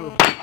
move.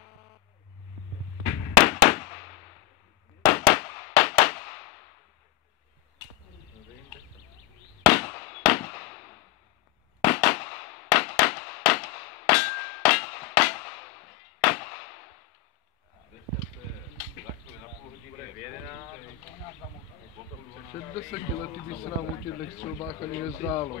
Před deseti lety by se nám o těchto střelbách ani nezdálo.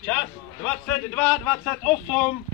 Čas 22, 28.